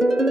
Música